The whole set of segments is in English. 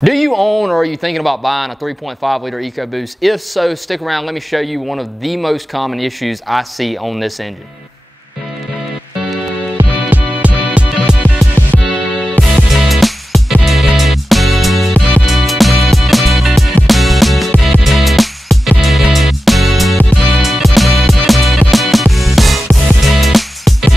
Do you own or are you thinking about buying a 3.5 liter EcoBoost? If so, stick around. Let me show you one of the most common issues I see on this engine.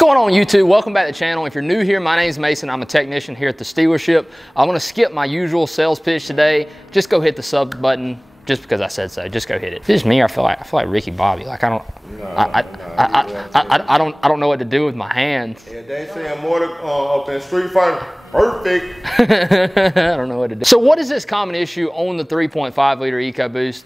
Going on YouTube? Welcome back to the channel. If you're new here, my name is Mayson. I'm a technician here at the Steelership. I'm gonna skip my usual sales pitch today. Just go hit the sub button just because I said so. Just go hit it. If it's me, I feel like I feel like Ricky Bobby. Like I don't, no, I, no, I, I, I, I, don't, I don't know what to do with my hands. Yeah, they saying more uh, up in Street Fighter. Perfect. I don't know what to do. So what is this common issue on the 3.5 liter EcoBoost?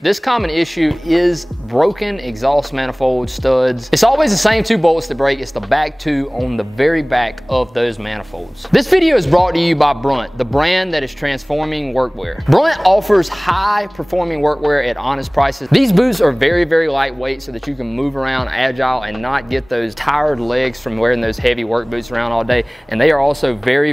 This common issue is broken exhaust manifold studs. It's always the same two bolts that break. It's the back two on the very back of those manifolds. This video is brought to you by Brunt, the brand that is transforming workwear. Brunt offers high performing workwear at honest prices. These boots are very, very lightweight so that you can move around agile and not get those tired legs from wearing those heavy work boots around all day. And they are also very,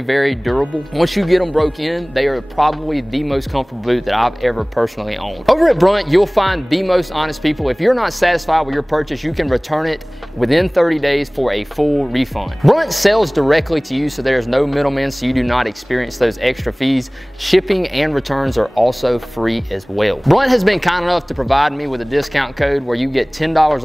very durable. Once you get them broke in, they are probably the most comfortable boot that I've ever personally owned. Over at Brunt, you'll find the most honest people. If you're not satisfied with your purchase, you can return it within 30 days for a full refund. Brunt sells directly to you, so there's no middleman, so you do not experience those extra fees. Shipping and returns are also free as well. Brunt has been kind enough to provide me with a discount code where you get $10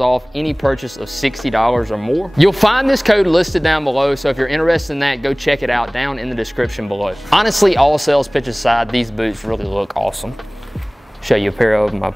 off any purchase of $60 or more. You'll find this code listed down below, so if you're interested in that, go check it out down in the description description below. Honestly, all sales pitches aside, these boots really look awesome. Show you a pair of them.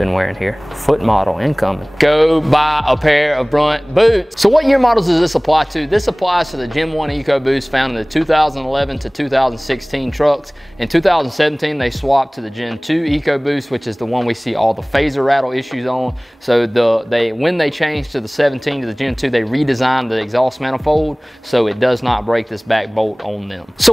Been wearing here. Foot model incoming. Go buy a pair of Brunt boots. So what year models does this apply to? This applies to the Gen 1 EcoBoost found in the 2011 to 2016 trucks. In 2017, they swapped to the Gen 2 EcoBoost, which is the one we see all the phaser rattle issues on. So the they when they changed to the 17 to the Gen 2, they redesigned the exhaust manifold so it does not break this back bolt on them. So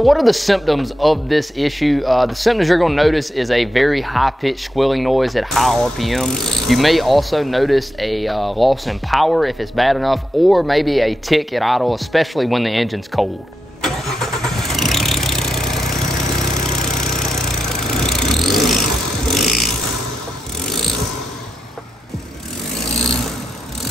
what are the symptoms of this issue? Uh, the symptoms you're gonna notice is a very high pitched squealing noise at high You may also notice a uh, loss in power if it's bad enough, or maybe a tick at idle, especially when the engine's cold.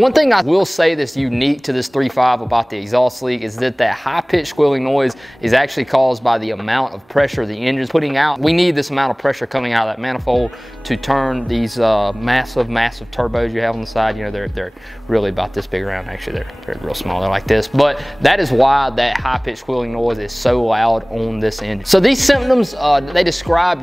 One thing I will say that's unique to this 3.5 about the exhaust leak is that that high-pitched squealing noise is actually caused by the amount of pressure the engine's putting out. We need this amount of pressure coming out of that manifold to turn these uh, massive, massive turbos you have on the side. You know, they're, they're really about this big around. Actually, they're, they're real small. They're like this. But that is why that high-pitched squealing noise is so loud on this engine. So these symptoms, uh, they describe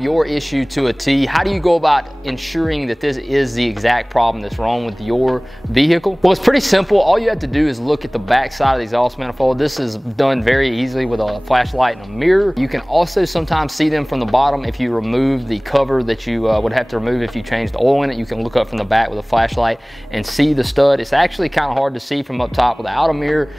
your issue to a T. How do you go about ensuring that this is the exact problem that's wrong with your vehicle? Vehicle? Well, it's pretty simple. All you have to do is look at the back side of the exhaust manifold. This is done very easily with a flashlight and a mirror. You can also sometimes see them from the bottom if you remove the cover that you uh, would have to remove if you changed the oil in it. You can look up from the back with a flashlight and see the stud. It's actually kind of hard to see from up top without a mirror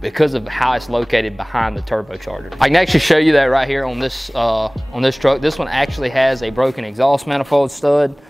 because of how it's located behind the turbocharger. I can actually show you that right here on this, uh, on this truck. This one actually has a broken exhaust manifold stud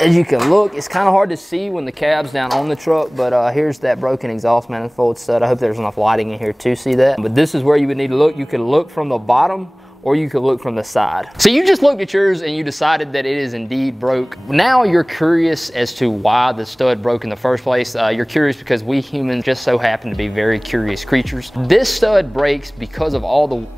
as you can look, it's kind of hard to see when the cab's down on the truck, but uh, here's that broken exhaust manifold stud. I hope there's enough lighting in here to see that. But this is where you would need to look. You could look from the bottom or you could look from the side. So you just looked at yours and you decided that it is indeed broke. Now you're curious as to why the stud broke in the first place. Uh, you're curious because we humans just so happen to be very curious creatures. This stud breaks because of all the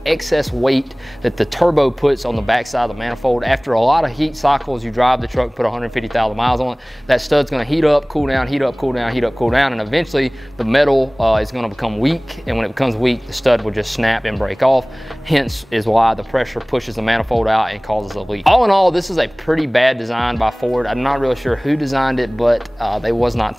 excess weight that the turbo puts on the backside of the manifold. After a lot of heat cycles, you drive the truck, put 150,000 miles on it, that stud's gonna heat up, cool down, heat up, cool down, heat up, cool down, and eventually the metal uh, is gonna become weak, and when it becomes weak, the stud will just snap and break off. Hence is why the pressure pushes the manifold out and causes a leak. All in all, this is a pretty bad design by Ford. I'm not really sure who designed it, but uh, they was not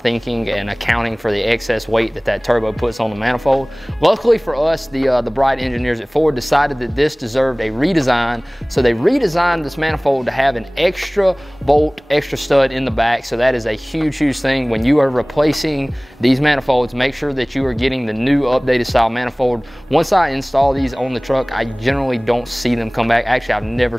thinking and accounting for the excess weight that that turbo puts on the manifold. Luckily for us, the, uh, the bright engineers at Ford decided that this deserved a redesign. So they redesigned this manifold to have an extra bolt, extra stud in the back. So that is a huge, huge thing. When you are replacing these manifolds, make sure that you are getting the new updated style manifold. Once I install these on the truck, I generally don't see them come back. Actually, I've never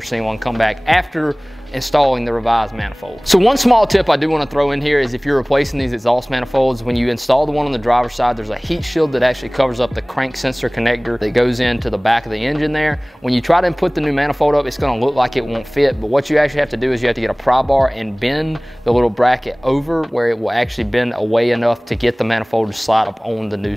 seen one come back after installing the revised manifold. So one small tip I do want to throw in here is if you're replacing these exhaust manifolds, when you install the one on the driver's side, there's a heat shield that actually covers up the crank sensor connector that goes into the back of the engine there. When you try to put the new manifold up, it's going to look like it won't fit, but what you actually have to do is you have to get a pry bar and bend the little bracket over where it will actually bend away enough to get the manifold to slide up on the new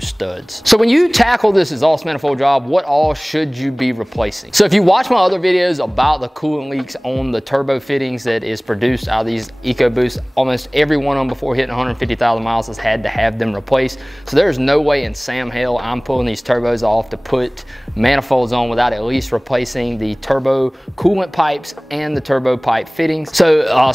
studs. So when you tackle this exhaust manifold job, what all should you be replacing? So if you watch my other videos about the coolant leaks on the turbo fittings that is produced out of these EcoBoost, almost every one of them before hitting 150,000 miles has had to have them replaced. So there's no way in Sam hell I'm pulling these turbos off to put manifolds on without at least replacing the turbo coolant pipes and the turbo pipe fittings. So a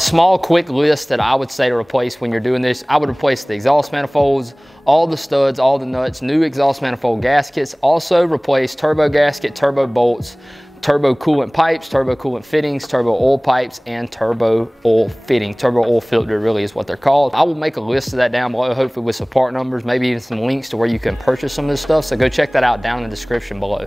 small quick list that I would say to replace when you're doing this, I would replace the exhaust manifolds, all the studs, all the nuts, new exhaust manifold gaskets, also replace turbo gasket, turbo bolts, turbo coolant pipes, turbo coolant fittings, turbo oil pipes, and turbo oil fitting. Turbo oil filter really is what they're called. I will make a list of that down below, hopefully with some part numbers, maybe even some links to where you can purchase some of this stuff. So go check that out down in the description below.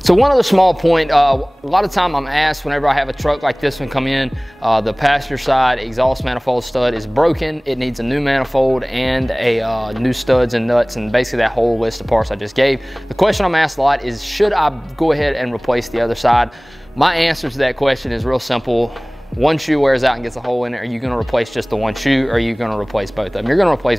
So one other small point, uh, a lot of time I'm asked whenever I have a truck like this one come in, uh, the passenger side exhaust manifold stud is broken. It needs a new manifold and a uh, new studs and nuts and basically that whole list of parts I just gave. The question I'm asked a lot is should I go ahead and replace the other side? My answer to that question is real simple. One shoe wears out and gets a hole in it. Are you gonna replace just the one shoe or are you gonna replace both of them? You're gonna replace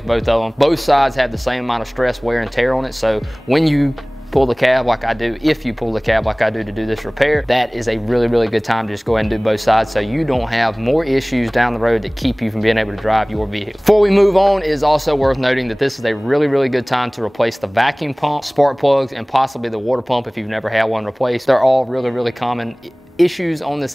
both of them. Both sides have the same amount of stress, wear and tear on it. So when you pull the cab like I do, if you pull the cab like I do to do this repair, that is a really, really good time to just go ahead and do both sides so you don't have more issues down the road that keep you from being able to drive your vehicle. Before we move on, it is also worth noting that this is a really, really good time to replace the vacuum pump, spark plugs, and possibly the water pump if you've never had one replaced. They're all really, really common issues on this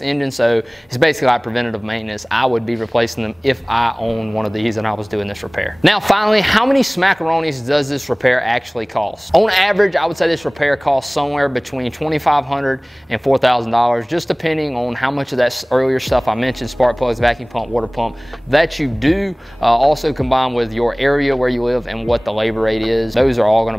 engine. So it's basically like preventative maintenance. I would be replacing them if I own one of these and I was doing this repair. Now, finally, how many smackaronis does this repair actually cost? On average, I would say this repair costs somewhere between $2,500 and $4,000, just depending on how much of that earlier stuff I mentioned, spark plugs, vacuum pump, water pump, that you do. Uh, also combined with your area where you live and what the labor rate is. Those are all gonna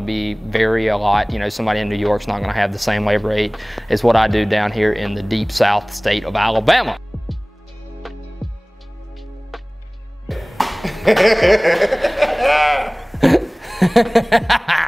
be vary a lot. You know, somebody in New York's not gonna have the same labor rate as what I do down here in the deep south state of Alabama.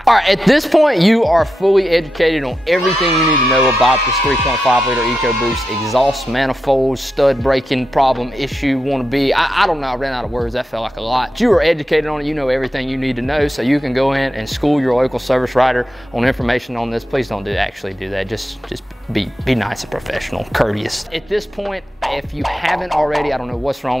All right, at this point, you are fully educated on everything you need to know about this 3.5 liter EcoBoost exhaust manifold, stud breaking problem, issue, want to be. I, I, don't know, I ran out of words. That felt like a lot. You are educated on it. You know everything you need to know, so you can go in and school your local service writer on information on this. Please don't do actually do that. Just, just be, be nice and professional, courteous. At this point, if you haven't already, I don't know what's wrong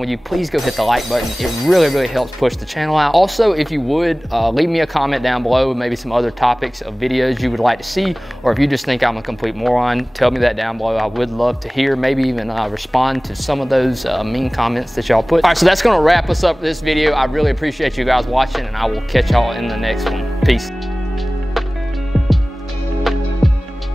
with you, please go hit the like button. It really, really helps push the channel out. Also, if you would, uh, leave me a comment down below with maybe some other topics of videos you would like to see, or if you just think I'm a complete moron, tell me that down below. I would love to hear, maybe even uh, respond to some of those uh, mean comments that y'all put. All right, so that's gonna wrap us up for this video. I really appreciate you guys watching, and I will catch y'all in the next one. Peace.